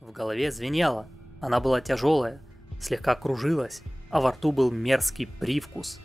В голове звенело, она была тяжелая, слегка кружилась, а во рту был мерзкий привкус,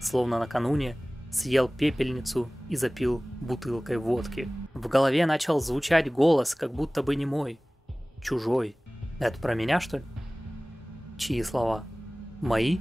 словно накануне съел пепельницу и запил бутылкой водки. В голове начал звучать голос, как будто бы не мой, чужой. Это про меня, что ли? Чьи слова? Мои?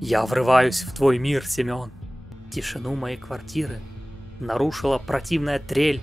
Я врываюсь в твой мир, Семен. Тишину моей квартиры нарушила противная трель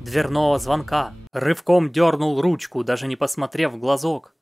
дверного звонка. Рывком дернул ручку, даже не посмотрев в глазок.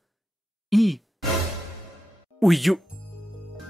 И... Ую...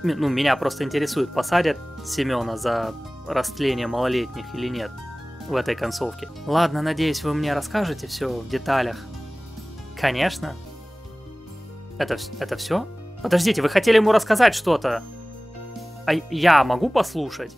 Ну, меня просто интересует, посадят Семена за растление малолетних или нет в этой концовке. Ладно, надеюсь, вы мне расскажете все в деталях. Конечно. Это, это все? Подождите, вы хотели ему рассказать что-то? А я могу послушать?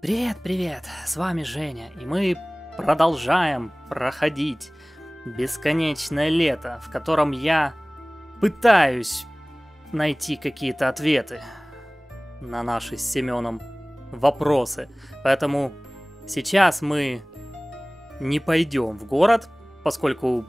Привет, привет, с вами Женя, и мы продолжаем проходить бесконечное лето, в котором я пытаюсь найти какие-то ответы на наши с Семеном вопросы. Поэтому сейчас мы не пойдем в город, поскольку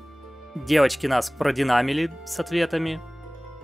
девочки нас продинамили с ответами.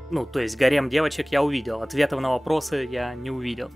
Ну, то есть гарем девочек я увидел, ответов на вопросы я не увидел.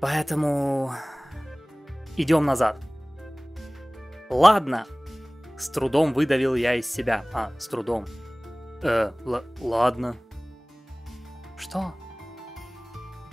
Поэтому идем назад. Ладно. С трудом выдавил я из себя. А, с трудом. Э, л- ладно. Что?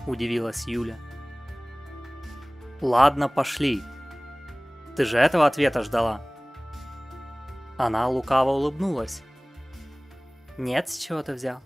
Удивилась Юля. Ладно, пошли. Ты же этого ответа ждала. Она лукаво улыбнулась. Нет, с чего ты взял?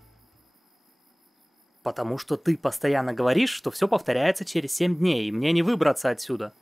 Потому что ты постоянно говоришь, что все повторяется через семь дней, и мне не выбраться отсюда.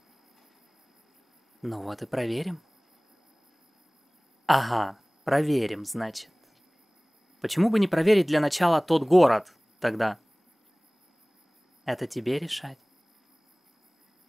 Ну вот и проверим. Ага, проверим, значит. Почему бы не проверить для начала тот город тогда? Это тебе решать.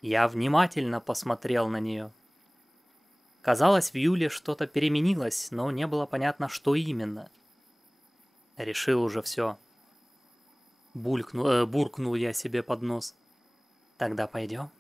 Я внимательно посмотрел на нее. Казалось, в Юле что-то переменилось, но не было понятно, что именно. Решил уже все. Булькнул, э, буркнул я себе под нос. Тогда пойдем.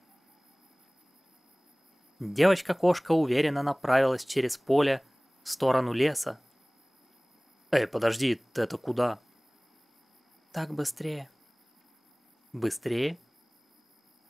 Девочка-кошка уверенно направилась через поле в сторону леса. Эй, подожди, ты это куда? Так быстрее. Быстрее?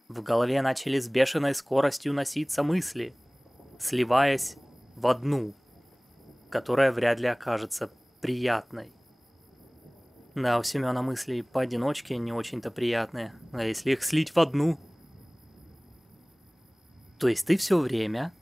В голове начали с бешеной скоростью носиться мысли, сливаясь в одну, которая вряд ли окажется приятной. Да, у Семена мысли поодиночке не очень-то приятные, а если их слить в одну? То есть ты все время...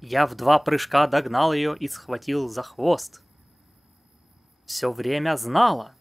Я в два прыжка догнал ее и схватил за хвост. Все время знала,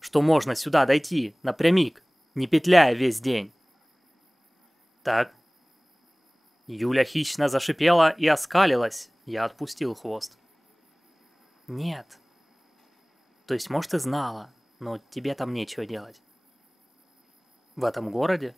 что можно сюда дойти напрямик, не петляя весь день. Так. Юля хищно зашипела и оскалилась. Я отпустил хвост. Нет, то есть, может, и знала, но тебе там нечего делать. В этом городе?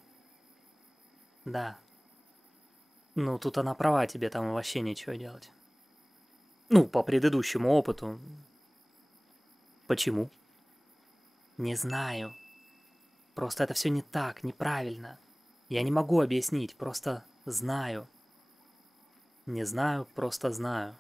Да. Ну, тут она права, тебе там вообще нечего делать. Ну, по предыдущему опыту. Почему? Не знаю. Просто это все не так, неправильно. Я не могу объяснить, просто знаю. Не знаю, просто знаю.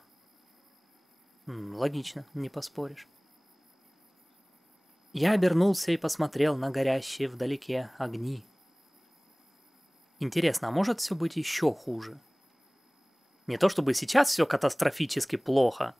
Логично, не поспоришь. Я обернулся и посмотрел на горящие вдалеке огни. Интересно, а может все быть еще хуже? Не то чтобы сейчас все катастрофически плохо,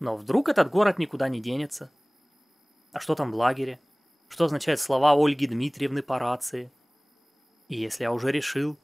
но вдруг этот город никуда не денется. А что там в лагере? Что означают слова Ольги Дмитриевны по рации? И если я уже решил,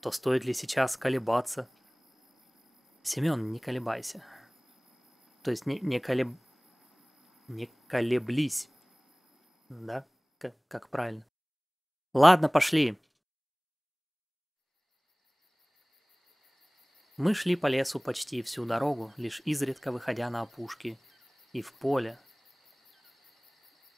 то стоит ли сейчас колебаться? Семен, не колебайся. То есть не, не колеб... Не колеблись. Да? Как, как правильно? Ладно, пошли. Мы шли по лесу почти всю дорогу, лишь изредка выходя на опушки и в поле.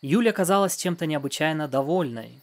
Юля казалась чем-то необычайно довольной.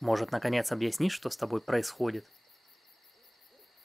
Может, наконец объяснишь, что с тобой происходит?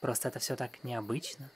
Просто это все так необычно.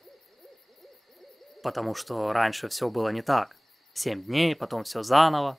Потому что раньше все было не так. Семь дней, потом все заново.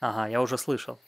Ага, я уже слышал.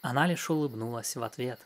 Она лишь улыбнулась в ответ.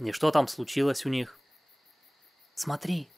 Не что там случилось у них. Смотри.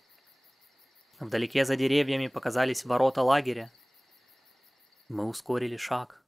Вдалеке за деревьями показались ворота лагеря. Мы ускорили шаг.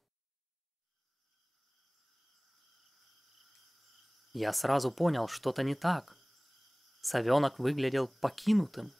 Я сразу понял, что-то не так. Совенок выглядел покинутым.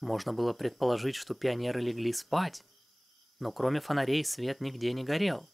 Можно было предположить, что пионеры легли спать, но кроме фонарей свет нигде не горел.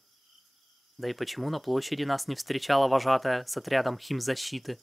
Да и почему на площади нас не встречала вожатая с отрядом химзащиты?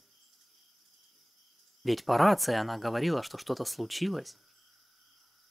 Ведь по рации она говорила, что что-то случилось.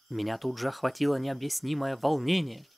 Меня тут же охватило необъяснимое волнение.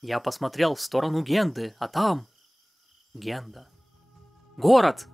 Я посмотрел в сторону Генды, а там... Генда. Город!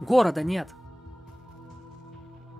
Города нет.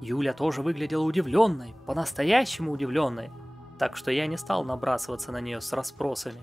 Юля тоже выглядела удивленной, по-настоящему удивленной, так что я не стал набрасываться на нее с расспросами.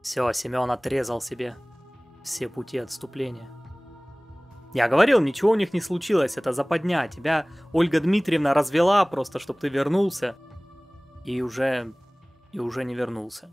Все, Семен отрезал себе все пути отступления. Я говорил, ничего у них не случилось, это западня. Тебя Ольга Дмитриевна развела просто, чтобы ты вернулся. И уже... и уже не вернулся.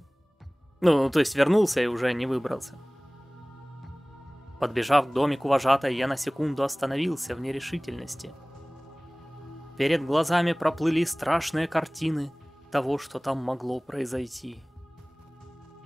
Ну, то есть вернулся и уже не выбрался. Подбежав к домику вожатой, я на секунду остановился в нерешительности. Перед глазами проплыли страшные картины того, что там могло произойти.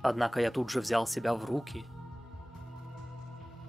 Однако я тут же взял себя в руки.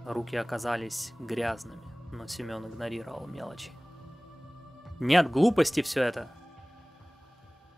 Руки оказались грязными, но Семен игнорировал мелочи. Нет, глупости все это.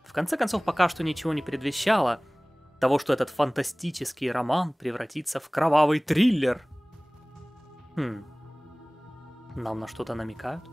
В конце концов, пока что ничего не предвещало того, что этот фантастический роман превратится в кровавый триллер — Хм. Нам на что-то намекают?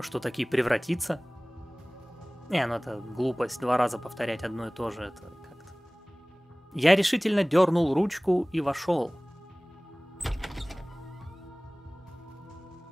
Что такие превратиться? Не, ну это глупость, два раза повторять одно и то же, это как-то... Я решительно дернул ручку и вошел.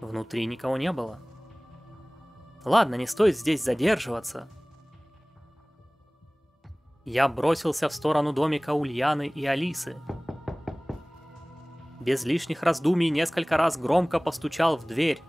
Внутри никого не было. Ладно, не стоит здесь задерживаться. Я бросился в сторону домика Ульяны и Алисы без лишних раздумий несколько раз громко постучал в дверь.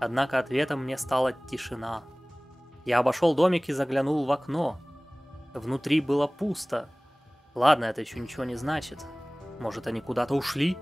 Однако ответом мне стала тишина. Я обошел домик и заглянул в окно. Внутри было пусто. Ладно, это еще ничего не значит. Может, они куда-то ушли?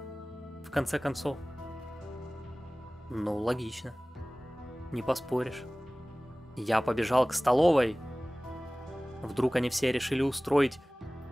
В конце концов. Ну, логично. Не поспоришь. Я побежал к столовой. Вдруг они все решили устроить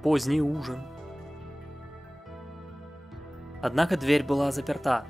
поздний ужин. Однако дверь была заперта.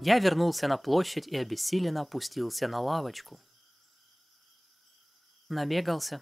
Я вернулся на площадь и обессиленно опустился на лавочку. Набегался.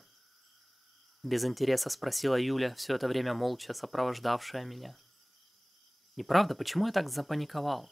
Без интереса спросила Юля, все это время молча сопровождавшая меня. Неправда, почему я так запаниковал?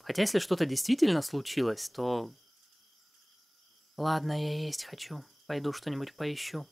Хотя если что-то действительно случилось, то... Ладно, я есть хочу. Пойду что-нибудь поищу.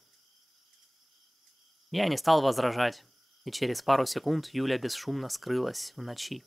Я не стал возражать и через пару секунд Юля бесшумно скрылась в ночи.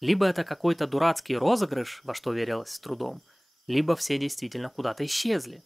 Либо это какой-то дурацкий розыгрыш, во что верилось с трудом, либо все действительно куда-то исчезли.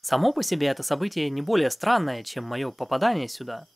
Само по себе это событие не более странное, чем мое попадание сюда,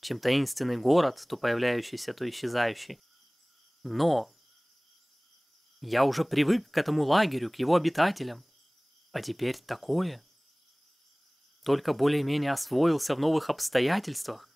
чем таинственный город, то появляющийся, то исчезающий. Но я уже привык к этому лагерю, к его обитателям. А теперь такое – только более-менее освоился в новых обстоятельствах.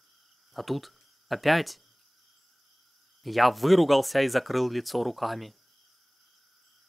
А тут опять... Я выругался и закрыл лицо руками.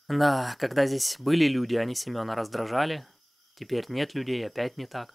Да, когда здесь были люди, они Семена раздражали. Теперь нет людей, опять не так.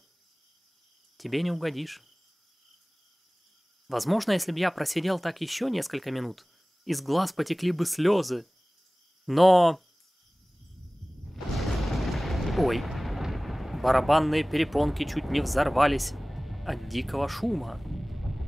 Тебе не угодишь. Возможно, если бы я просидел так еще несколько минут, из глаз потекли бы слезы. Но... Ой, Барабанные перепонки чуть не взорвались от дикого шума.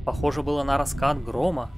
Похоже было на раскат грома.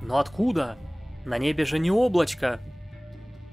Но откуда? На небе же не облачко.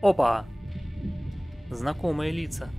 Опа! Знакомые лица.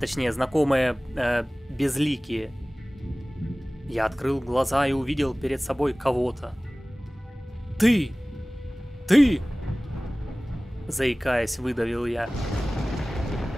Точнее, знакомые э, безликие. Я открыл глаза и увидел перед собой кого-то. «Ты! Ты!» Заикаясь, выдавил я.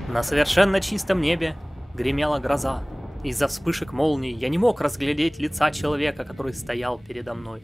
На совершенно чистом небе Гремела гроза. Из-за вспышек молний я не мог разглядеть лица человека, который стоял передо мной.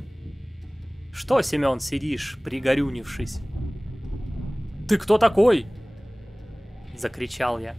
«Что, Семен, сидишь, пригорюнившись?» «Ты кто такой?» Закричал я.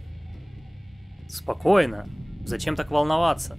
«Спокойно. Зачем так волноваться?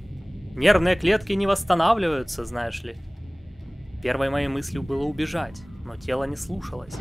Нервные клетки не восстанавливаются, знаешь ли». Первой моей мыслью было убежать, но тело не слушалось.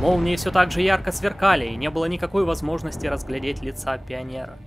Молнии все так же ярко сверкали, и не было никакой возможности разглядеть лица пионера.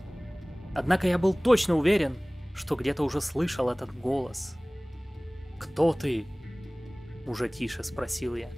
Однако я был точно уверен, что где-то уже слышал этот голос. «Кто ты?» — уже тише спросил я.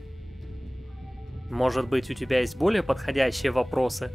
«Может быть, у тебя есть более подходящие вопросы?»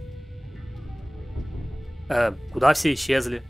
«Э, куда все исчезли?»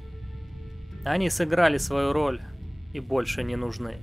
«Они сыграли свою роль и больше не нужны».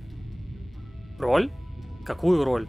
«Роль? Какую роль?»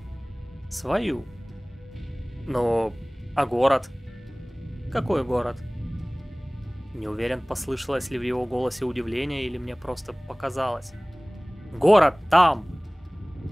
«Свою». «Ну, а город?» «Какой город?» Не уверен, послышалось ли в его голосе удивление или мне просто показалось. «Город там!»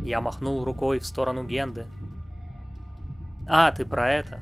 Я махнул рукой в сторону Генды. «А, ты про это?»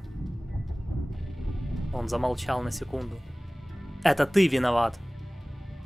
Он замолчал на секунду. «Это ты виноват!»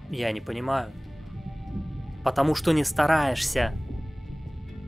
«Я не понимаю». «Потому что не стараешься!»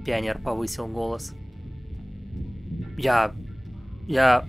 Пионер повысил голос. «Я... я...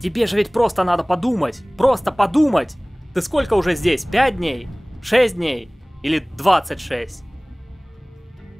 Тебе же ведь просто надо подумать! Просто подумать! Ты сколько уже здесь? Пять дней? Шесть дней? Или двадцать шесть?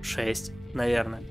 Шесть, наверное.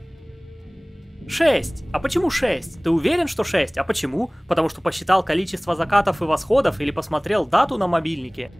Шесть. А почему шесть? Ты уверен, что шесть? А почему? Потому что посчитал количество закатов и восходов или посмотрел дату на мобильнике?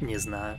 Не знаю.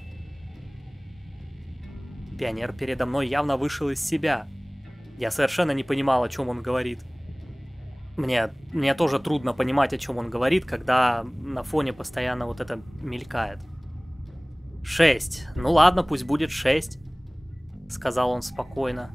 Пионер передо мной явно вышел из себя. Я совершенно не понимал, о чем он говорит. Мне, мне тоже трудно понимать, о чем он говорит, когда на фоне постоянно вот это мелькает. «Шесть. Ну ладно, пусть будет шесть», — сказал он спокойно.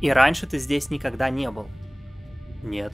«И раньше ты здесь никогда не был?» «Нет».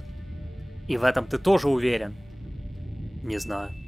«И в этом ты тоже уверен?» «Не знаю».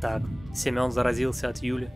Так, Семен заразился от Юли.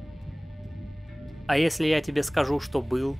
«А если я тебе скажу, что был?»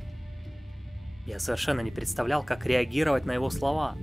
Я совершенно не представлял, как реагировать на его слова.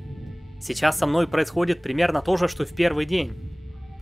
Сейчас со мной происходит примерно то же, что в первый день.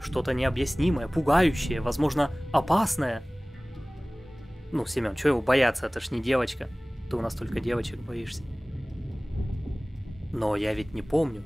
Что-то необъяснимое, пугающее, возможно, опасное. Ну, Семен, чего его бояться, это ж не девочка. Ты у нас только девочек боишься. Но я ведь не помню.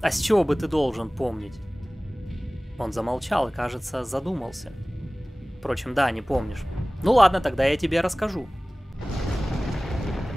А с чего бы ты должен помнить? Он замолчал и, кажется, задумался. Впрочем, да, не помнишь. Ну ладно, тогда я тебе расскажу.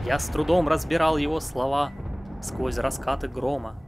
Я с трудом разбирал его слова сквозь раскаты грома.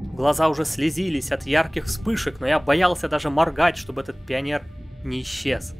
Глаза уже слезились от ярких вспышек, но я боялся даже моргать, чтобы этот пионер не исчез.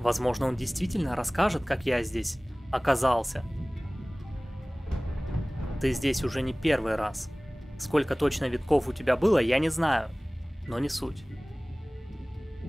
Возможно, он действительно расскажет, как я здесь оказался. Ты здесь уже не первый раз. Сколько точно витков у тебя было, я не знаю, но не суть.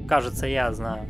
Кажется, я знаю.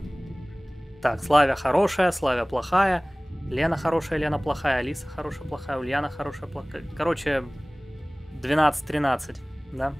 Так, Славя хорошая, Славя плохая, Лена хорошая, Лена плохая, Алиса хорошая, плохая, Ульяна хорошая, плохая. Короче, 12-13, да?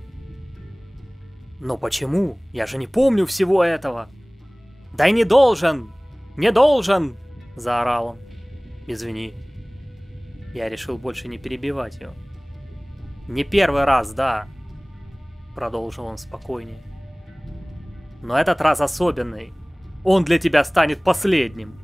Но почему? Я же не помню всего этого. Да и не должен! Не должен! Заорал он. Извини. Я решил больше не перебивать ее. Не первый раз, да. Продолжил он спокойнее. Но этот раз особенный. Он для тебя станет последним.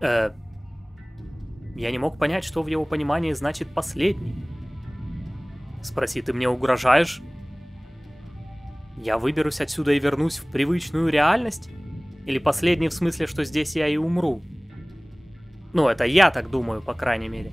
Э, я не мог понять, что в его понимании значит «последний». Спроси, ты мне угрожаешь? Я выберусь отсюда и вернусь в привычную реальность? Или последний в смысле, что здесь я и умру? Ну, это я так думаю, по крайней мере.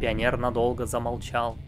Пионер надолго замолчал.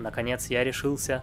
Наконец я решился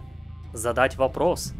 задать вопрос.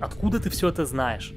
Откуда ты все это знаешь?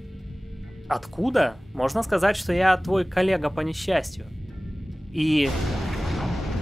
Откуда? Можно сказать, что я твой коллега по несчастью. И...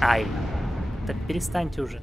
Ай. Да перестаньте уже.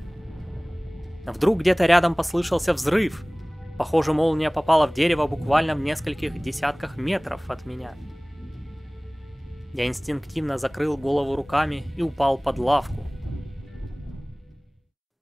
Вдруг где-то рядом послышался взрыв. Похоже, молния попала в дерево буквально в нескольких десятках метров от меня. Я инстинктивно закрыл голову руками и упал под лавку.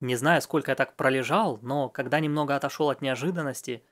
Не знаю, сколько я так пролежал, но когда немного отошел от неожиданности,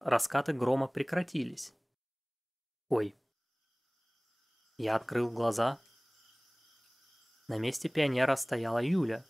раскаты грома прекратились. Ой. Я открыл глаза. На месте пионера стояла Юля.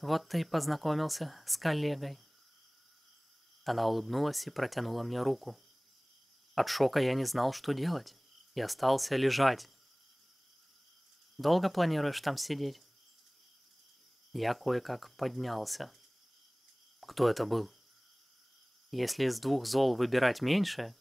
Вот ты и познакомился с коллегой. Она улыбнулась и протянула мне руку. От шока я не знал, что делать, и остался лежать. Долго планируешь там сидеть? Я кое-как поднялся. Кто это был? Если из двух зол выбирать меньше,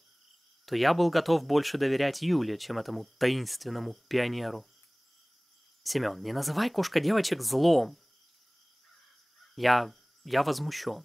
то я был готов больше доверять Юле, чем этому таинственному пионеру. Семен, не называй кошка девочек злом. Я... я возмущен.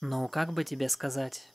Ну, как бы тебе сказать?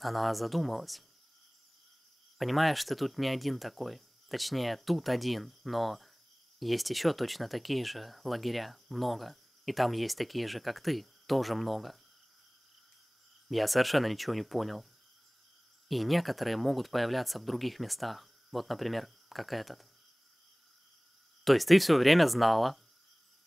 Она задумалась. Понимаешь, ты тут не один такой. Точнее, тут один, но есть еще точно такие же лагеря, много. И там есть такие же, как ты, тоже много. Я совершенно ничего не понял. И некоторые могут появляться в других местах. Вот, например, как этот. То есть ты все время знала,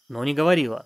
но не говорила.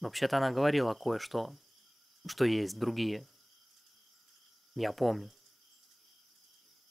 Вообще-то она говорила кое-что, что есть другие. Я помню.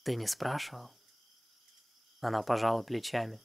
Ты не спрашивал? Она пожала плечами.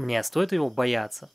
Мне стоит его бояться?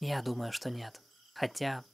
Я думаю, что нет. Хотя...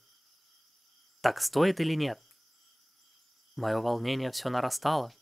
Так стоит или нет? Мое волнение все нарастало.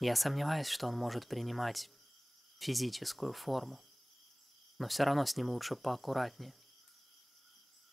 Я сомневаюсь, что он может принимать физическую форму. Но все равно с ним лучше поаккуратнее.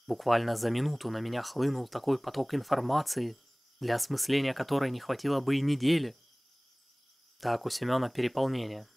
Буквально за минуту на меня хлынул такой поток информации, для осмысления которой не хватило бы и недели. Так у Семена переполнение.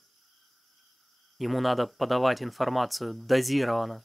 Ему надо подавать информацию дозированно,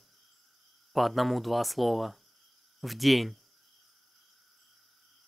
по одному-два слова, в день.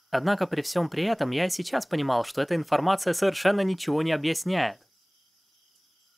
Однако при всем при этом я сейчас понимал, что эта информация совершенно ничего не объясняет.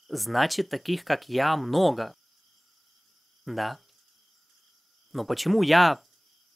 Значит, таких как я много. Да. Но почему я...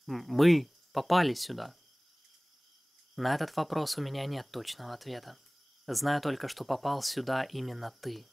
мы попали сюда? На этот вопрос у меня нет точного ответа. Знаю только, что попал сюда именно ты.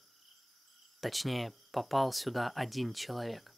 Точнее, попал сюда один человек.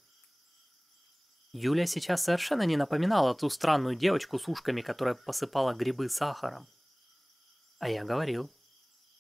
Юля сейчас совершенно не напоминала ту странную девочку с ушками, которая посыпала грибы сахаром. А я говорил.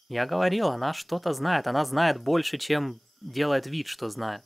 Я говорил, она что-то знает. Она знает больше, чем делает вид, что знает.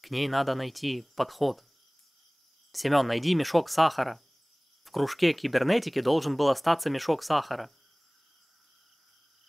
К ней надо найти подход. Семен, найди мешок сахара. В кружке кибернетики должен был остаться мешок сахара.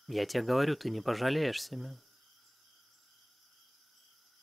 Я тебе говорю, ты не пожалеешь, Семен.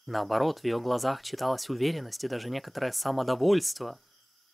Наоборот, в ее глазах читалась уверенность и даже некоторое самодовольство,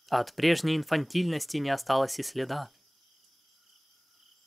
а от прежней инфантильности не осталось и следа.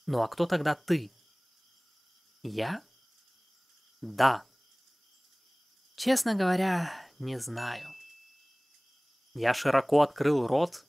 Ну а кто тогда ты? Я? Да. Честно говоря, не знаю. Я широко открыл рот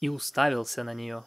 и уставился на нее.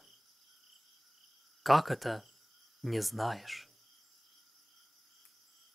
Как это не знаешь?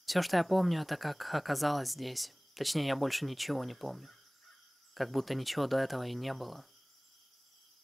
Все, что я помню, это как оказалось здесь. Точнее, я больше ничего не помню. Как будто ничего до этого и не было.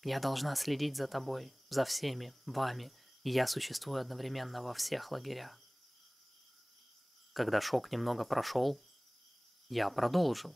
Я должна следить за тобой, за всеми, вами, и я существую одновременно во всех лагерях. Когда шок немного прошел, я продолжил.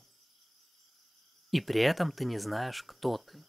И при этом ты не знаешь, кто ты.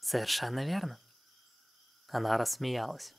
Совершенно верно. Она рассмеялась.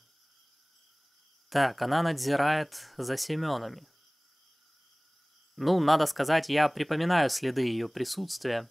Так, она надзирает за Семенами. Ну, надо сказать, я припоминаю следы ее присутствия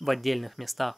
в отдельных местах.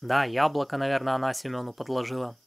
Да, яблоко, наверное, она Семену подложила.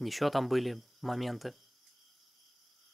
Еще там были моменты.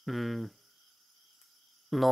Но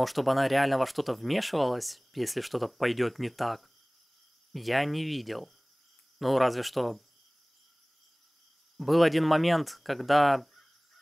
чтобы она реально во что-то вмешивалась, если что-то пойдет не так, я не видел. Ну, разве что... Был один момент, когда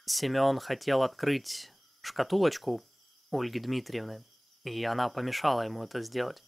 Семен хотел открыть шкатулочку Ольги Дмитриевны, и она помешала ему это сделать.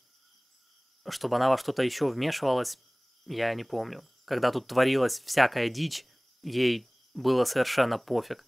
Чтобы она во что-то еще вмешивалась, я не помню. Когда тут творилась всякая дичь, ей было совершенно пофиг.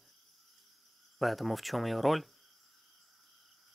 Поэтому в чем ее роль?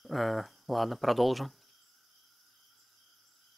Э, ладно, продолжим.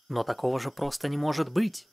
Но такого же просто не может быть.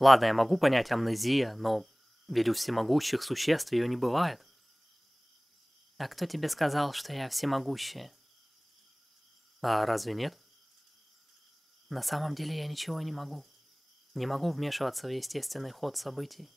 Ладно, я могу понять амнезия, но ведь у всемогущих существ ее не бывает. А кто тебе сказал, что я всемогущая? А разве нет? На самом деле я ничего не могу. Не могу вмешиваться в естественный ход событий.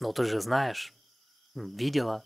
Но ты же знаешь. Видела.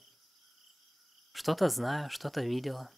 Что-то знаю, что-то видела.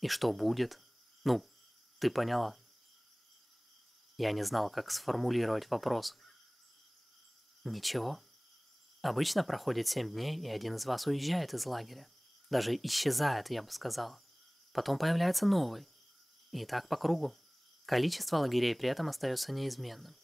И что будет? Ну, ты поняла. Я не знал, как сформулировать вопрос. Ничего. Обычно проходит 7 дней, и один из вас уезжает из лагеря. Даже исчезает, я бы сказала. Потом появляется новый. И так по кругу. Количество лагерей при этом остается неизменным.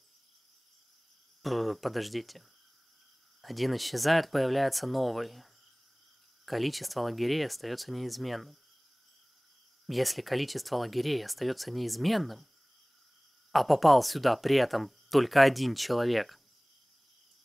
Подождите. Один исчезает, появляется новый. Количество лагерей остается неизменным. Если количество лагерей остается неизменным, а попал сюда при этом только один человек,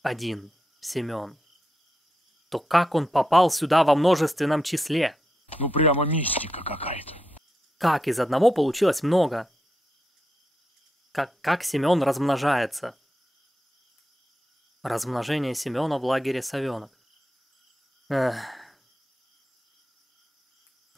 один Семен, то как он попал сюда во множественном числе? Ну прямо мистика какая-то. Как из одного получилось много? Как, как Семен размножается? Размножение Семена в лагере совенок. Эх.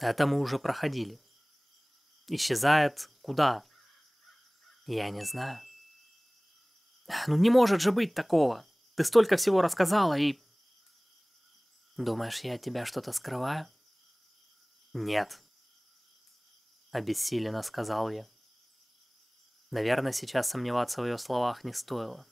Это мы уже проходили. Исчезает куда? Я не знаю. Ну не может же быть такого. Ты столько всего рассказала и... Думаешь, я от тебя что-то скрываю? Нет. Обессиленно сказал я. Наверное, сейчас сомневаться в ее словах не стоило.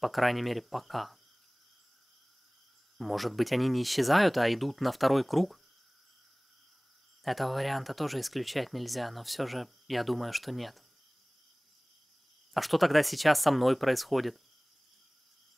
По крайней мере, пока. Может быть, они не исчезают, а идут на второй круг? Этого варианта тоже исключать нельзя, но все же я думаю, что нет. А что тогда сейчас со мной происходит?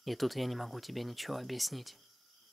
И тут я не могу тебе ничего объяснить.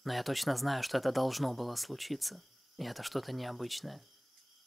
Но я точно знаю, что это должно было случиться. И это что-то необычное.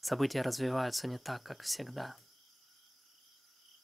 События развиваются не так, как всегда.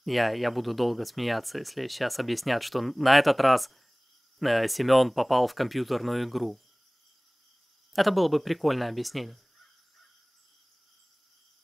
Я, я буду долго смеяться, если сейчас объяснят, что на этот раз э, Семен попал в компьютерную игру. Это было бы прикольное объяснение.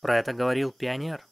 Про это говорил пионер.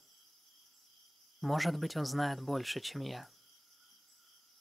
Может быть, он знает больше, чем я.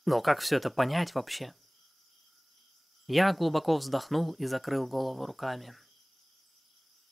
Но как все это понять вообще? Я глубоко вздохнул и закрыл голову руками.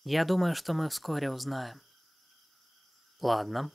Я думаю, что мы вскоре узнаем. Ладно.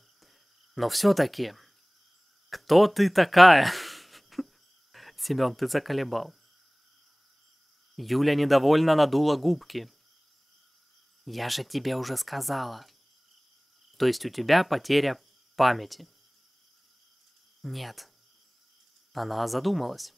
Но все-таки, кто ты такая? Семен, ты заколебал. Юля недовольно надула губки. Я же тебе уже сказала. То есть у тебя потеря памяти. Нет. Она задумалась.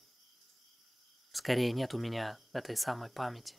Скорее нет у меня этой самой памяти.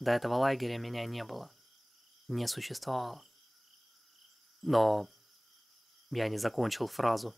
До этого лагеря меня не было. Не существовало. Но я не закончил фразу.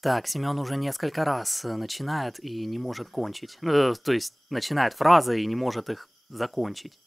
Так, Семен уже несколько раз начинает и не может кончить. Э, то есть начинает фразы и не может их закончить.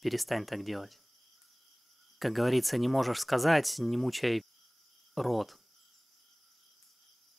Перестань так делать. Как говорится, не можешь сказать, не мучай рот.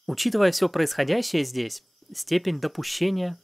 Учитывая все происходящее здесь, степень допущения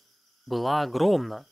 была огромна.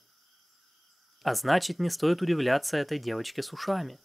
А значит, не стоит удивляться этой девочке с ушами.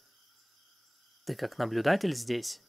Ты как наблюдатель здесь?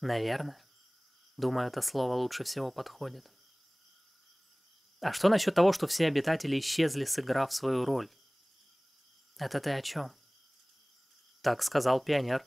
Наверное. Думаю, это слово лучше всего подходит. А что насчет того, что все обитатели исчезли, сыграв свою роль? Это ты о чем? Так сказал пионер.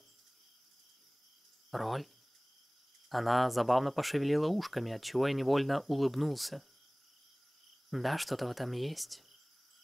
Роль? Она забавно пошевелила ушками, отчего я невольно улыбнулся. Да, что-то в этом есть.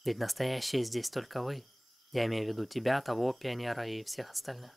Ведь настоящие здесь только вы. Я имею в виду тебя, того пионера и всех остальных.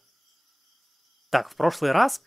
Так, в прошлый раз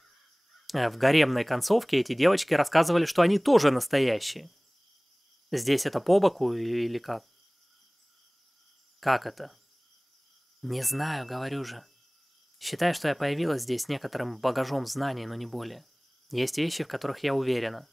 э, в гаремной концовке эти девочки рассказывали, что они тоже настоящие. Здесь это по боку или как? Как это? Не знаю, говорю же. Считай, что я появилась здесь некоторым багажом знаний, но не более. Есть вещи, в которых я уверена,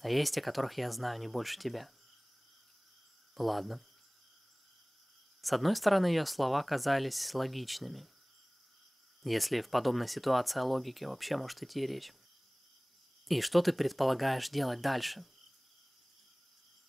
а есть о которых я знаю не больше тебя. Ладно. С одной стороны, ее слова казались логичными. Если в подобной ситуации о логике вообще может идти речь. И что ты предполагаешь делать дальше?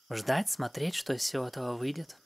Ждать, смотреть, что из всего этого выйдет?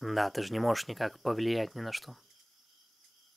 Да, ты же не можешь никак повлиять ни на что.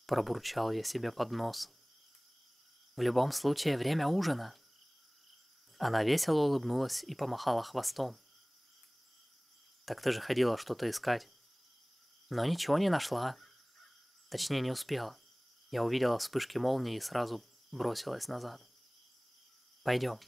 Пробурчал я себе под нос. В любом случае, время ужина. Она весело улыбнулась и помахала хвостом. Так ты же ходила что-то искать. Но ничего не нашла. Точнее, не успела. Я увидела вспышки молнии и сразу бросилась назад. Пойдем.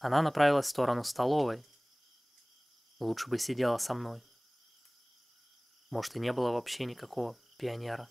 Она направилась в сторону столовой. Лучше бы сидела со мной. Может, и не было вообще никакого пионера.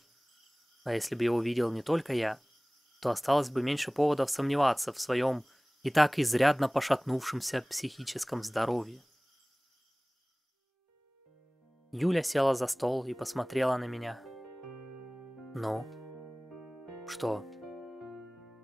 А если бы его видел не только я, то осталось бы меньше поводов сомневаться в своем и так изрядно пошатнувшемся психическом здоровье. Юля села за стол и посмотрела на меня. «Ну? Что?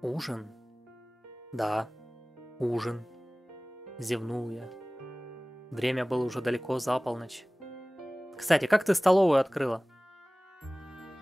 Ужин?» «Да, ужин. Зевнул я. Время было уже далеко за полночь. Кстати, как ты столовую открыла?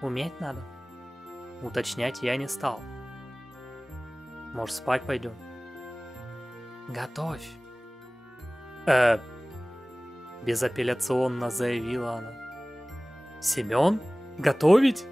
Уметь надо. Уточнять я не стал. Может, спать пойдем? Готовь. Э, безапелляционно заявила она. Семен? Готовить?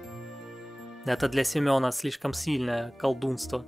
Это для Семена слишком сильное колдунство.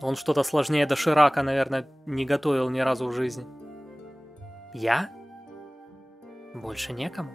Он что-то сложнее доширака, наверное, не готовил ни разу в жизни. Я? Больше некому.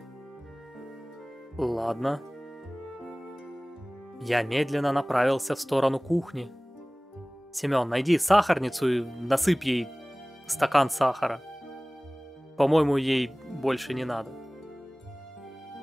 Ладно. Я медленно направился в сторону кухни. Семен, найди сахарницу и насыпь ей стакан сахара. По-моему, ей больше не надо.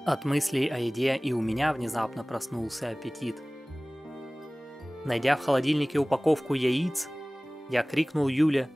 От мыслей о еде и у меня внезапно проснулся аппетит. Найдя в холодильнике упаковку яиц, я крикнул Юле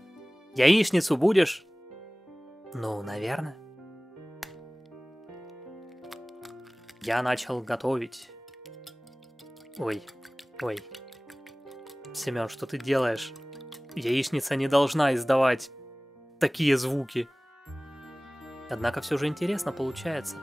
«Яичницу будешь?» «Ну, наверное». Я начал готовить. Ой, ой. Семен, что ты делаешь? Яичница не должна издавать такие звуки. Однако все же интересно получается.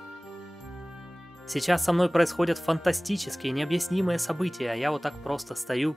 Сейчас со мной происходят фантастические, необъяснимые события, а я вот так просто стою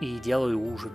и делаю ужин.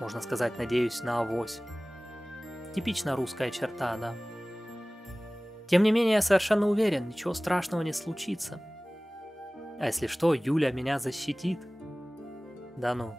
Можно сказать, надеюсь на авось. Типично русская черта, да. Тем не менее, я совершенно уверен, ничего страшного не случится. А если что, Юля меня защитит. Да ну.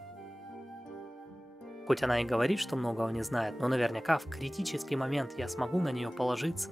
Хоть она и говорит, что многого не знает, но наверняка в критический момент я смогу на нее положиться.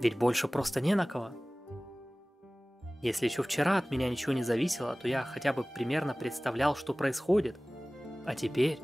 Ведь больше просто не на кого. Если еще вчера от меня ничего не зависело, то я хотя бы примерно представлял, что происходит. А теперь...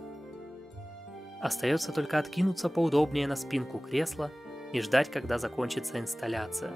Остается только откинуться поудобнее на спинку кресла и ждать, когда закончится инсталляция.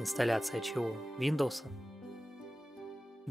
Инсталляция чего? Windows?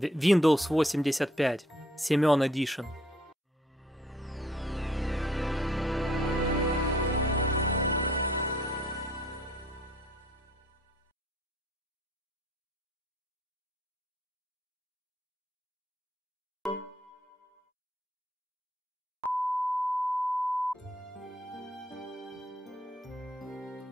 Windows 85. Семен Edition.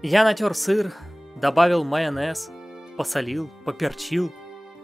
Я натер сыр, добавил майонез, посолил, поперчил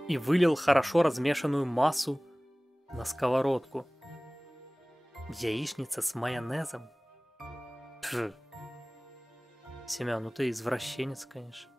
и вылил хорошо размешанную массу на сковородку. Яичница с майонезом? Пф. Семен, ну ты извращенец, конечно.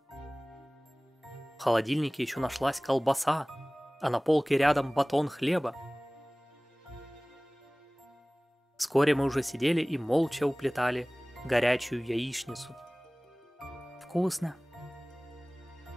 В холодильнике еще нашлась колбаса, а на полке рядом батон хлеба. Вскоре мы уже сидели и молча уплетали горячую яичницу – вкусно.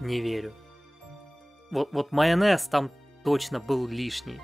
Не верю. Вот, вот майонез там точно был лишний.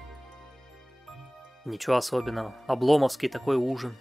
Ничего особенного. Обломовский такой ужин.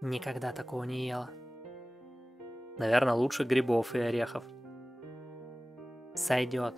Никогда такого не ела. Наверное, лучше грибов и орехов. Сойдет,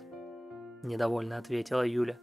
недовольно ответила Юля.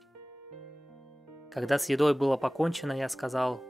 Когда с едой было покончено, я сказал,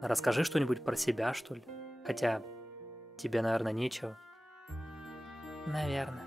расскажи что-нибудь про себя, что ли. Хотя Тебе, наверное, нечего. Наверное.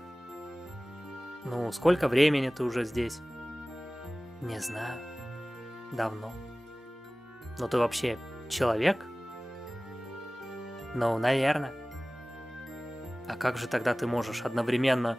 Ну, сколько времени ты уже здесь? Не знаю. Давно. Но ты вообще человек? Ну, наверное. А как же тогда ты можешь одновременно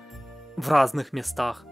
в разных местах?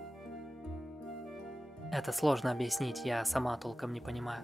Это сложно объяснить, я сама толком не понимаю.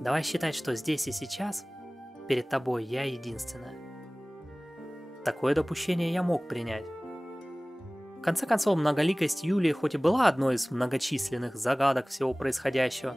Давай считать, что здесь и сейчас перед тобой я единственная. Такое допущение я мог принять. Конце концов, многоликость Юлии хоть и была одной из многочисленных загадок всего происходящего,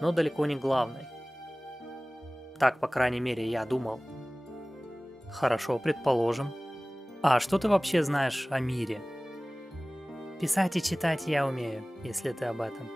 но далеко не главной. Так, по крайней мере, я думал. Хорошо, предположим. А что ты вообще знаешь о мире? Писать и читать я умею, если ты об этом.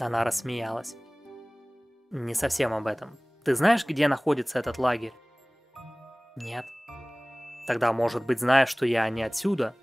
Она рассмеялась. Не совсем об этом. Ты знаешь, где находится этот лагерь? Нет. Тогда, может быть, знаешь, что я не отсюда?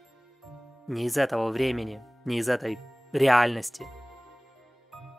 Не из этого времени, не из этой реальности.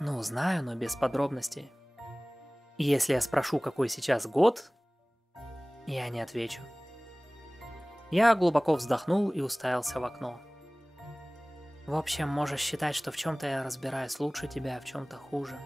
Ну, знаю, но без подробностей. Если я спрошу, какой сейчас год, я не отвечу. Я глубоко вздохнул и уставился в окно. В общем, можешь считать, что в чем-то я разбираюсь лучше тебя, а в чем-то хуже.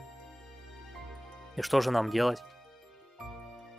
И что же нам делать?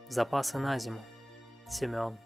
Запасы на зиму. Семен.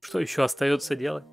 Что еще остается делать?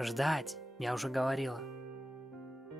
Ждать, я уже говорила.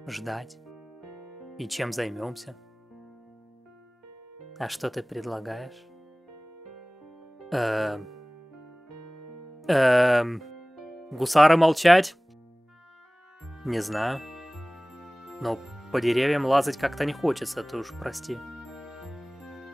Ждать. И чем займемся? А что ты предлагаешь? Эм... Эм... Гусары молчать? Не знаю. Но по деревьям лазать как-то не хочется, ты уж прости.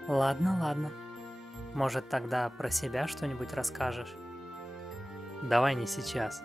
Ладно, ладно. Может, тогда про себя что-нибудь расскажешь? Давай не сейчас.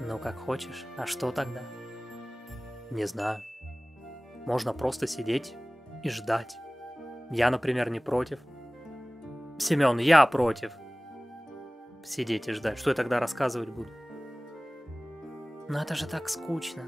Ну, как хочешь. А что тогда? Не знаю. Можно просто сидеть и ждать. Я, например, не против. Семен, я против. Сидеть и ждать. Что я тогда рассказывать буду? Но это же так скучно.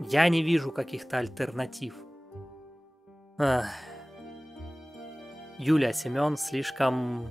Я не вижу каких-то альтернатив. Ах. Юля Семен слишком...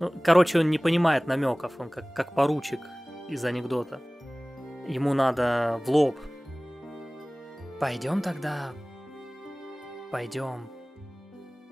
Ну, короче, он не понимает намеков, он как, как поручик из анекдота. Ему надо в лоб. Пойдем тогда... Пойдем.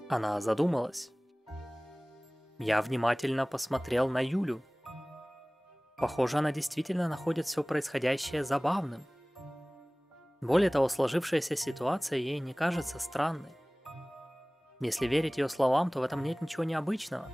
Она задумалась. Я внимательно посмотрел на Юлю. Похоже, она действительно находит все происходящее забавным. Более того, сложившаяся ситуация ей не кажется странной. Если верить ее словам, то в этом нет ничего необычного.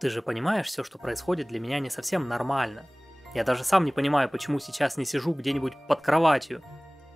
Ты же понимаешь, все, что происходит, для меня не совсем нормально. Я даже сам не понимаю, почему сейчас не сижу где-нибудь под кроватью,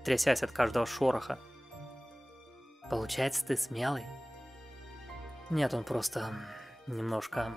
трясясь от каждого шороха. Получается, ты смелый? Нет, он просто немножко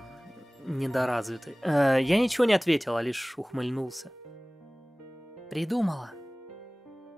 недоразвитый. Э, я ничего не ответил, а лишь ухмыльнулся. Придумала.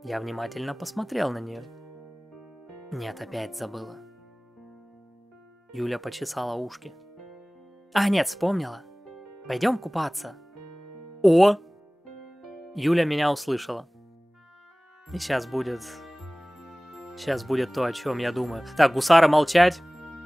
Я внимательно посмотрел на нее. Нет, опять забыла. Юля почесала ушки. А, нет, вспомнила. Пойдем купаться. О! Юля меня услышала. И сейчас будет... Сейчас будет то, о чем я думаю. Так, гусара молчать.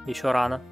Еще рано.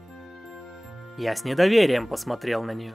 Я с недоверием посмотрел на нее.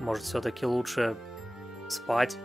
Может, все-таки лучше спать?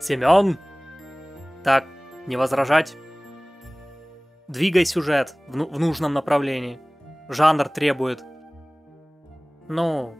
Семен! Так, не возражать. Двигай сюжет в, ну в нужном направлении. Жанр требует. Ну,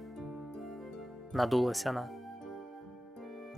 надулась она.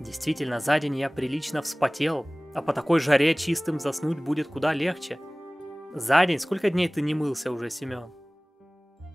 Действительно, за день я прилично вспотел, а по такой жаре чистым заснуть будет куда легче. За день? Сколько дней ты не мылся уже, Семен?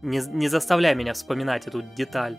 Не, не заставляй меня вспоминать эту деталь.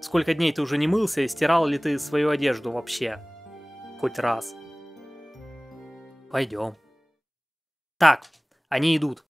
Сколько дней ты уже не мылся и стирал ли ты свою одежду вообще? Хоть раз. Пойдем. Так, они идут.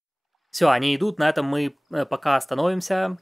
Все, они идут, на этом мы э, пока остановимся.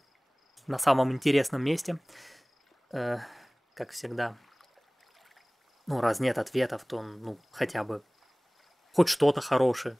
На самом интересном месте. Э, как всегда. Ну, раз нет ответов, то, ну, хотя бы хоть что-то хорошее.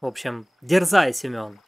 В общем, дерзай, Семен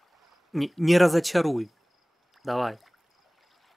не, не разочаруй. Давай.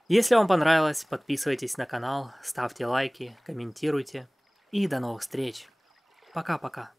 Если вам понравилось, подписывайтесь на канал, ставьте лайки, комментируйте. И до новых встреч. Пока-пока.